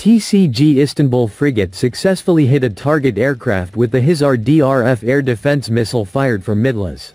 TCG Istanbul frigate successfully hit a target aircraft with the Hisar DRF air defense missile fired from Midlas.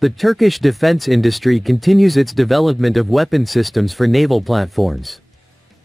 The Turkish defense industry continues its development of weapon systems for naval platforms.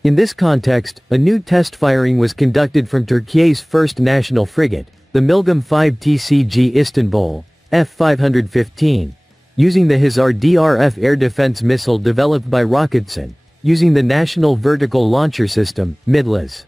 In this context, a new test firing was conducted from Turkey's first national frigate, the Milgem 5 TCG Istanbul, F-515, using the Hisar DRF air defense missile developed by Roketsan, using the National Vertical Launcher System, MIDLAS.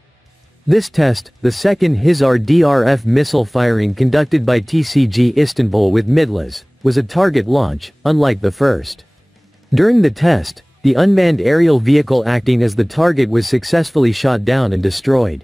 This test, the second Hisar DRF missile firing conducted by TCG Istanbul with MIDLAS, was a target launch, unlike the first. During the test, the unmanned aerial vehicle acting as the target was successfully shot down and destroyed.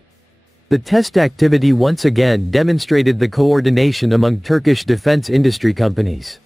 The test activity once again demonstrated the coordination among Turkish defense industry companies.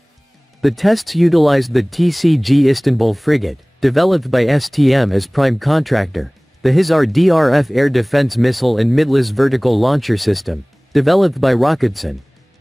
The tests utilized the TCG Istanbul frigate, developed by STM as prime contractor, the Hisar DRF air defense missile and Midlas vertical launcher system, developed by Roketsan,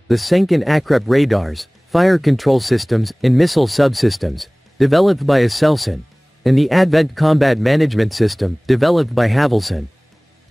the Senkin Akrep radars, fire control systems, and missile subsystems, developed by Aselsan, and the Advent Combat Management System, developed by Havelsan.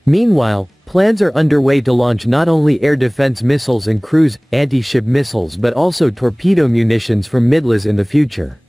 Meanwhile, plans are underway to launch not only air defense missiles and cruise, anti-ship missiles but also torpedo munitions from Midlas in the future.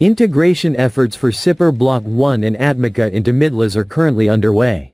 Integration efforts for SİPER Block 1 and Atmaca into Midlas are currently underway.